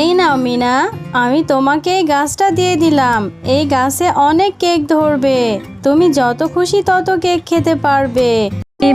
এই নাও মিনা। আমি তোমাকে এই গাছটা দিয়ে দিলাম। এই গাছে অনেক কেক ধরবে। তুমি যত খুশি তত কেক খেতে পারবে।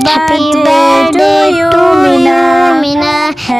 Happy birthday to you, Mina.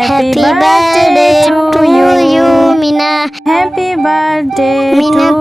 Happy birthday to you, you, Mina. Happy birthday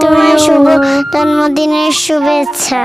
তোমার শুভ জন্মদিনের শুভেচ্ছা।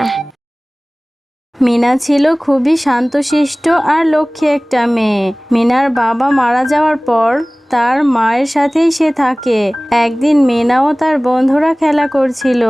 মিনা ছিল খুবই শান্তশিষ্ট আর লক্ষ্মী একটা মেয়ে। মিনার বাবা মারা যাওয়ার পর তার মায়ের সাথেই সে থাকে। একদিন মেনাও তার বন্ধুরা খেলা করছিল।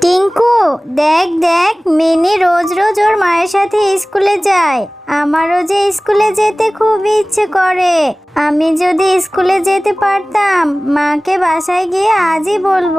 টিঙ্কু, দেখ দেখ, মিনি রোজ রোজ ওর মায়ের সাথে স্কুলে যায়। আমারও যে স্কুলে যেতে খুব ইচ্ছে করে। আমি যদি স্কুলে যেতে পারতাম, মাকে বাসায় গিয়ে আজই বলব।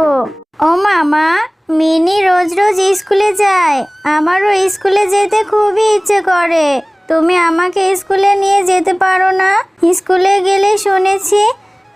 ও মামা, মিনি রোজ রোজ স্কুলে যায়। আমারও স্কুলে যেতে খুবই ইচ্ছে করে। তুমি আমাকে স্কুলে নিয়ে যেতে পারো না। স্কুলে গেলে শুনেছি,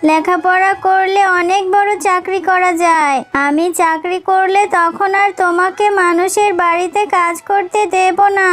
লেখাপড়া করলে অনেক বড় চাকরি করা যায়। আমি চাকরি করলে তখন আর তোমাকে মানুষের বাড়িতে কাজ করতে দেব না।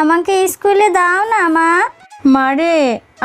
আমাকে স্কুলে দাও না, মা। মারে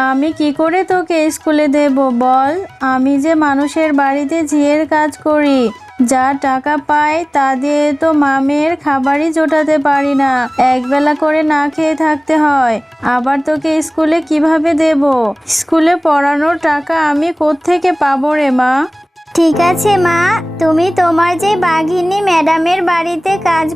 আমি কি করে তোকে স্কুলে দেব বল? আমি যে মানুষের বাড়িতে ঝিয়ের কাজ করি। যা টাকা পায় তা দিয়ে তো মামের খাবারই জোটাতে পারি না। একবেলা করে না খেয়ে থাকতে হয়। আবার তোকে স্কুলে কীভাবে দেব? স্কুলে পড়ানোর টাকা আমি কোত্থেকে পাবো রে মা? ঠিক আছে মা, তুমি তোমার যে বাঘিনী ম্যাডামের বাড়িতে কাজ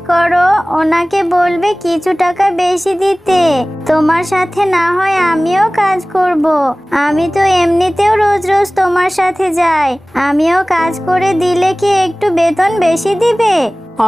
করো, ওনাকে বলবে কিছু টাকা বেশি দিতে। তোমার সাথে না হয় আমিও করব। আমি তো এমনিতেও রোজ রোজ তোমার সাথে যাই। আমিও কাজ করে দিলে কি একটু বেতন বেশি দিবে?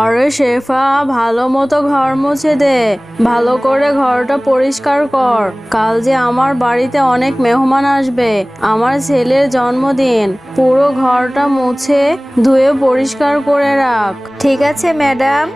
আরে শেফা ভালো মতো ঘর মুছে দে। ভালো করে ঘরটা পরিষ্কার কর। কাল যে আমার বাড়িতে অনেক মেহমান আসবে আমার ছেলের জন্মদিন। পুরো ঘরটা মুছে ধুয়ে পরিষ্কার করে রাখ। ঠিক আছে ম্যাডাম।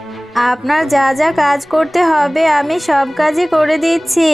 আপনার যা যা কাজ করতে হবে আমি সব কাজই করে দিচ্ছি।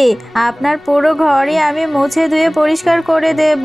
আপনার পুরো ঘরই আমি মুছে ধুয়ে পরিষ্কার করে দেব।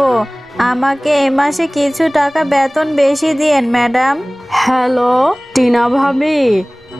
আমাকে এ মাসে কিছু টাকা বেতন বেশি দিন ম্যাডাম। হ্যালো টিনা ভাবি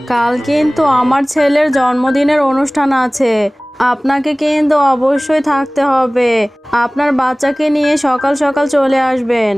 কাল কিন্তু আমার ছেলের জন্মদিনের অনুষ্ঠান আছে। আপনাকে কিন্তু অবশ্যই থাকতে হবে। আপনার বাচ্চাকে নিয়ে সকাল সকাল চলে আসবেন।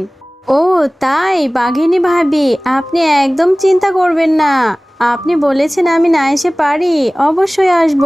ও তাই? বাঘিনী ভাবি আপনি একদম চিন্তা করবেন না। আপনি বলেছেন আমি না এসে পারি অবশ্যই আসব।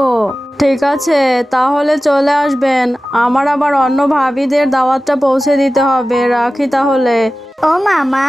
ঠিক আছে তাহলে চলে আসবেন। আমার আবার অন্য ভাবিদের দাওয়াতটা পৌঁছে দিতে হবে রাখি তাহলে। ও মামা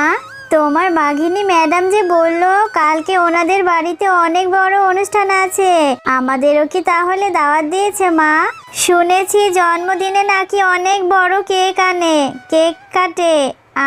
তোমার বাঘিনী ম্যাডাম যে বলল কালকে ওনাদের বাড়িতে অনেক বড় অনুষ্ঠান আছে। আমাদেরও কি তাহলে দাওয়াত দিয়েছে মা? শুনেছি জন্মদিনে নাকি অনেক বড় কেক আনে কেক কাটে।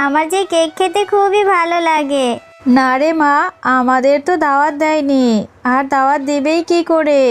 আমার যে কেক খেতে খুবই ভালো লাগে। না রে মা, আমাদের তো দাওয়াত দেয়নি। আর দাওয়াত দেবেই কি করে?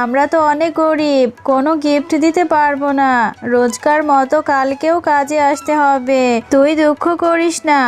আমরা তো অনেক গরিব, কোনো গিফট দিতে পারব না। রোজকার মতো কালকেও কাজে আসতে হবে। তুই দুঃখ করিস না।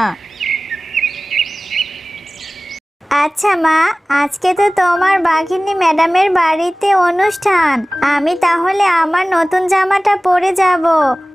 আচ্ছা মা, আজকে তো তোমার বাঘিনী ম্যাডামের বাড়িতে অনুষ্ঠান। আমি তাহলে আমার নতুন জামাটা পরে যাব।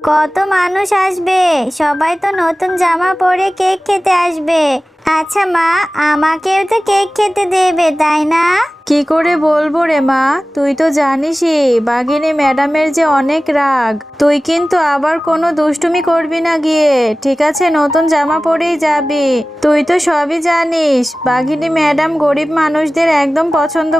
কত মানুষ আসবে? সবাই তো নতুন জামা পরে কেক খেতে আসবে। আচ্ছা মা, আমাকেও তো কেক খেতে দেবে, তাই না? কি করে বলব রে মা? তুই তো জানিসই, বাঘিনী ম্যাডামের যে অনেক রাগ। তুই কিন্তু আবার কোনো দুষ্টুমি করবি না গিয়ে। ঠিক আছে, নতুন জামা পরেই যাবি। তুই তো সবই জানিস, বাঘিনী ম্যাডাম গরিব মানুষদের একদম পছন্দ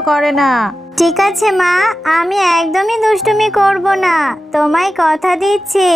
করে না। ঠিক আছে, মা। আমি একদমই দুষ্টুমি করব না। তোমায় কথা দিচ্ছি।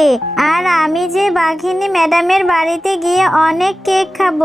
আর আমি যে বাঘিনী ম্যাডামের বাড়িতে গিয়ে অনেক কেক খাব,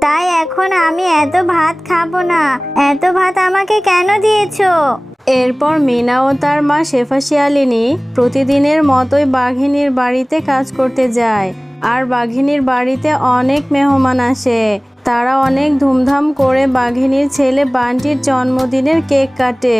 তাই এখন আমি এত ভাত খাব না। এত ভাত আমাকে কেন দিয়েছ? এরপর মিনা ও তার মা শেফা শিয়ালিনী প্রতিদিনের মতোই বাঘিনীর বাড়িতে কাজ করতে যায়। আর বাঘিনীর বাড়িতে অনেক মেহমান আসে। তারা অনেক ধুমধাম করে বাঘিনীর ছেলে বান্টির জন্মদিনের কেক কাটে।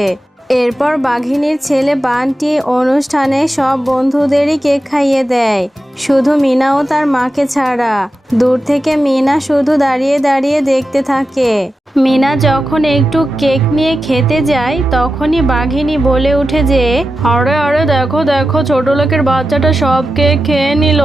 এরপর বাঘিনীর ছেলে বান্টি অনুষ্ঠানে সব বন্ধুদেরই কেক খাইয়ে দেয়। শুধু মিনা ও তার মাকে ছাড়া। দূর থেকে মিনা শুধু দাঁড়িয়ে দাঁড়িয়ে দেখতে থাকে। মিনা যখন একটু কেক নিয়ে খেতে যায়, তখনই বাঘিনী বলে উঠে যে, আরে আরে, দেখো দেখো, ছোট লোকের বাচ্চাটা সব কেক খেয়ে নিল।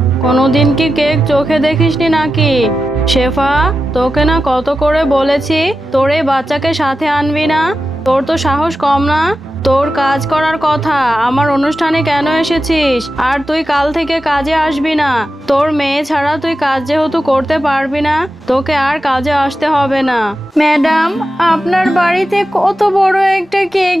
কোনোদিন কি কেক চোখে দেখিসনি নাকি? শেফা, তোকে না কত করে বলেছি, তোর বাচ্চাকে সাথে আনবি না? তোর তো সাহস কম না। তোর কাজ করার কথা, আমার অনুষ্ঠানে কেন এসেছিস? আর তুই কাল থেকে কাজে আসবি না। তোর মেয়ে ছাড়া তুই কাজ যেহেতু করতে পারবি না, তোকে আর কাজে আসতে হবে না। ম্যাডাম, আপনার বাড়িতে কত বড় একটা কেক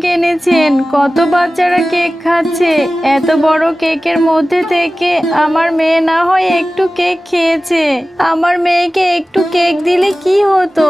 এনেছেন। কত বাচ্চারা কেক খাচ্ছে। এত বড় কেকের মধ্যে থেকে আমার মেয়ে না হয় একটু কেক খেয়েছে। আমার মেয়েকে একটু কেক দিলে কি হতো?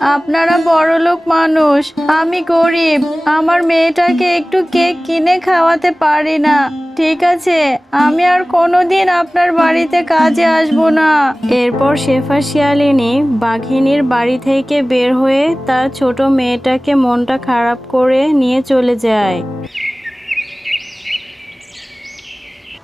আপনারা বড় লোক মানুষ, আমি গরিব, আমার মেয়েটাকে একটু কেক কিনে খাওয়াতে পারি না। ঠিক আছে, আমি আর কোনোদিন আপনার বাড়িতে কাজে আসব না। এরপর শেফা শিয়ালিনী বাঘিনীর বাড়ি থেকে বের হয়ে তার ছোট মেয়েটাকে মনটা খারাপ করে নিয়ে চলে যায়।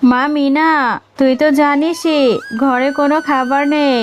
মা, মিনা! তুই তো জানিসই, ঘরে কোনো খাবার নেই।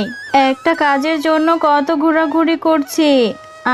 একটা কাজের জন্য কত ঘোরাঘুরি করছি।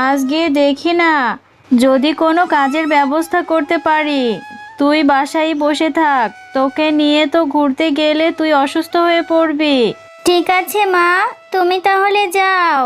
আজ গিয়ে দেখি না, যদি কোনো কাজের ব্যবস্থা করতে পারি। তুই বাসায় বসে থাক, তোকে নিয়ে তো ঘুরতে গেলে তুই অসুস্থ হয়ে পড়বি। ঠিক আছে মা, তুমি তাহলে যাও।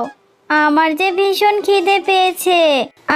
আমার যে ভীষণ খিদে পেয়েছে,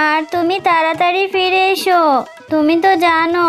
আর তুমি তাড়াতাড়ি ফিরে এসো। তুমি তো জানো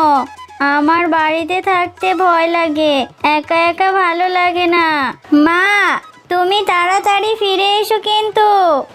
আমার বাড়িতে থাকতে ভয় লাগে। একা একা ভালো লাগে না। মা, তুমি তাড়াতাড়ি ফিরে এসো কিন্তু।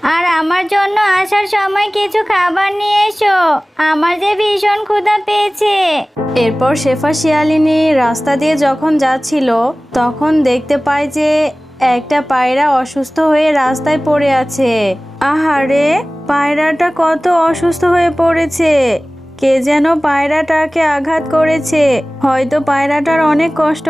আর আমার জন্য আসার সময় কিছু খাবার নিয়ে এসো। আমার যে ভীষণ ক্ষুধা পেয়েছে। এরপর শেফা শিয়ালিনী রাস্তা দিয়ে যখন যাচ্ছিল, তখন দেখতে পায় যে একটা পায়রা অসুস্থ হয়ে রাস্তায় পড়ে আছে। আহারে, পায়রাটা কত অসুস্থ হয়ে পড়েছে। কে যেন পায়রাটাকে আঘাত করেছে। হয়তো পায়রাটার অনেক কষ্ট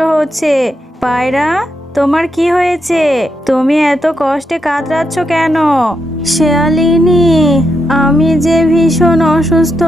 হচ্ছে। পায়রা, তোমার কি হয়েছে? তুমি এত কষ্টে কাতরাচ্ছ কেন? শেয়ালিনী, আমি যে ভীষণ অসুস্থ,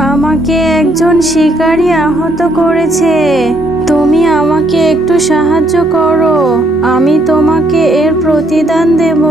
আমাকে একজন শিকারী আহত করেছে। তুমি আমাকে একটু সাহায্য করো। আমি তোমাকে এর প্রতিদান দেব।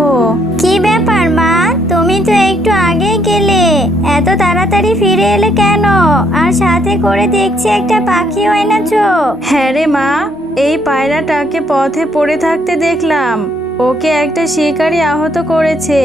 কি ব্যাপার মা? তুমি তো একটু আগে এত তাড়াতাড়ি ফিরে এলে কেন? আর সাথে করে দেখছি একটা পাখিও এনেছো হ্যাঁ রে মা, এই পায়রাটাকে পথে পড়ে থাকতে দেখলাম। ওকে একটা শিকারি আহত করেছে।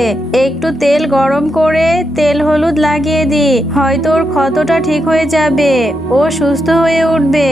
একটু তেল গরম করে তেল হলুদ লাগিয়ে দি, হয়তো ওর ক্ষতটা ঠিক হয়ে যাবে। ও সুস্থ হয়ে উঠবে।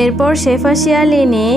এরপর শেফা শিয়ালিনী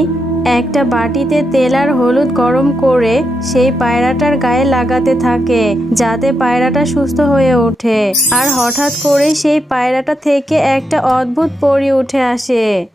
একটা বাটিতে তেল আর হলুদ গরম করে সেই পায়রাটার গায়ে লাগাতে থাকে, যাতে পায়রাটা সুস্থ হয়ে ওঠে। আর হঠাৎ করে সেই পায়রাটা থেকে একটা অদ্ভুত পরি উঠে আসে।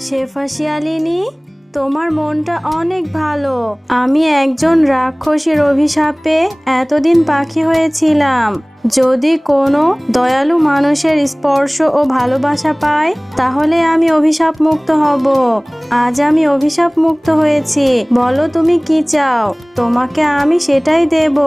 শেফা শিয়ালিনী, তোমার মনটা অনেক ভালো। আমি একজন রাক্ষসীর অভিশাপে এতদিন পাখি হয়েছিলাম। যদি কোনো দয়ালু মানুষের স্পর্শ ও ভালোবাসা পাই তাহলে আমি অভিশাপ মুক্ত হব। আজ আমি অভিশাপ মুক্ত হয়েছি। বলো তুমি কি চাও? তোমাকে আমি সেটাই দেব।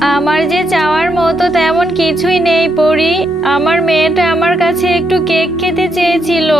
আমার যে চাওয়ার মতো তেমন কিছুই নেই, পরি। আমার মেয়েটা আমার কাছে একটু কেক খেতে চেয়েছিল।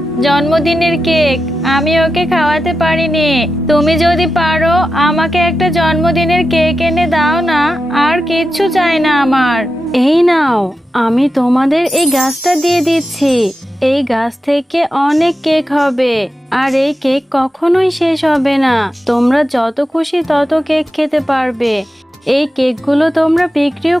জন্মদিনের কেক। আমি ওকে খাওয়াতে পারিনি। তুমি যদি পারো, আমাকে একটা জন্মদিনের কেক এনে দাও না। আর কিচ্ছু চাই না আমার। এই নাও, আমি তোমাদের এই গাছটা দিয়ে দিচ্ছি। এই গাছ থেকে অনেক কেক হবে, আর এই কেক কখনোই শেষ হবে না। তোমরা যত খুশি তত কেক খেতে পারবে। এই কেকগুলো তোমরা বিক্রিও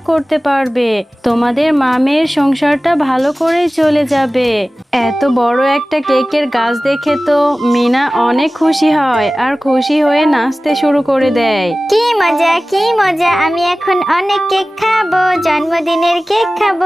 করতে পারবে। তোমাদের মামের সংসারটা ভালো করেই চলে যাবে। এত বড় একটা কেকের গাছ দেখে তো মিনা অনেক খুশি হয় আর খুশি হয়ে নাচতে শুরু করে দেয়। কি মজা কি মজা আমি এখন অনেক কেক খাব জন্মদিনের কেক খাব।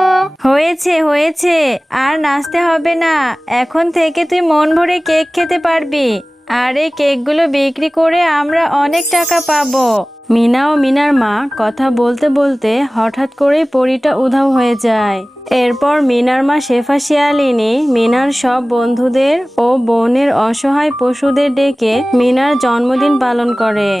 হয়েছে হয়েছে আর নাচতে হবে না। এখন থেকে তুই মন ভরে কেক খেতে পারবি। আর এই কেকগুলো বিক্রি করে আমরা অনেক টাকা পাবো। মিনা ও মিনার মা কথা বলতে বলতে হঠাৎ করেই পরিটা উধাও হয়ে যায়। এরপর মিনার মা শেফা শিয়ালিনী মিনার সব বন্ধুদের ও বোনের অসহায় পশুদের ডেকে মিনার জন্মদিন পালন করে।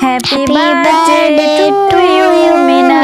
Happy birthday to you Mina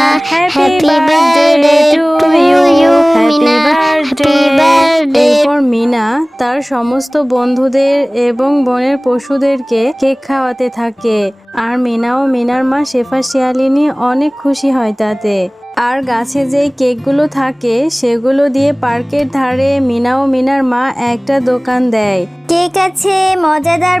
happy birthday to you happy birthday এরপর মিনা তার সমস্ত বন্ধুদের এবং বনের পশুদেরকে কেক খাওয়াতে থাকে। আর মিনা ও মিনার মা শেফা শিয়ালিনী অনেক খুশি হয় তাতে। আর গাছে যেই কেকগুলো থাকে, সেগুলো দিয়ে পার্কের ধারে মিনা ও মিনার মা একটা দোকান দেয়। কেক আছে, মজাদার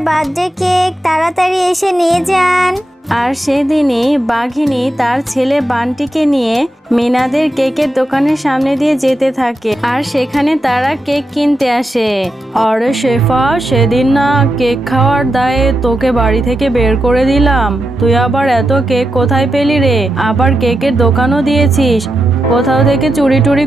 বার্থডে কেক, তাড়াতাড়ি এসে নিয়ে যান। আর সেদিনই বাঘিনী তার ছেলে বান্টিকে নিয়ে মিনাদের কেকের দোকানের সামনে দিয়ে যেতে থাকে। আর সেখানে তারা কেক কিনতে আসে। আরে শেফা, সেদিন না কেক খাওয়ার দায়ে তোকে বাড়ি থেকে বের করে দিলাম। তুই আবার এত কেক কোথায় পেলি রে? আবার কেকের দোকানও দিয়েছিস। কোথাও থেকে চুরি টুরি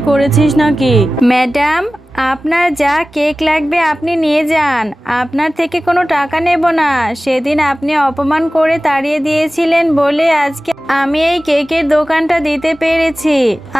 করেছিস নাকি? ম্যাডাম আপনার যা কেক লাগবে আপনি নিয়ে যান। আপনার থেকে কোনো টাকা নেব না। সেদিন আপনি অপমান করে তাড়িয়ে দিয়েছিলেন বলে আজকে আমি এই কেকের দোকানটা দিতে পেরেছি।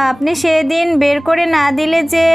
আপনি সেদিন বের করে না দিলে যে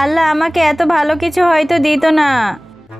আল্লাহ আমাকে এত ভালো কিছু হয়তো দিত না।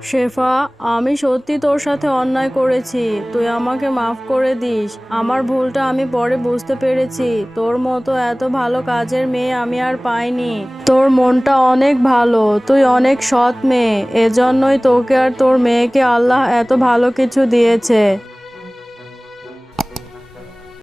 শেফা, আমি সত্যি তোর সাথে অন্যায় করেছি। তুই আমাকে মাফ করে দিস। আমার ভুলটা আমি পরে বুঝতে পেরেছি। তোর মতো এত ভালো কাজের মেয়ে আমি আর পাইনি। তোর মনটা অনেক ভালো। তুই অনেক সৎ মেয়ে। এজন্যই তোকে আর তোর মেয়েকে আল্লাহ এত ভালো কিছু দিয়েছে।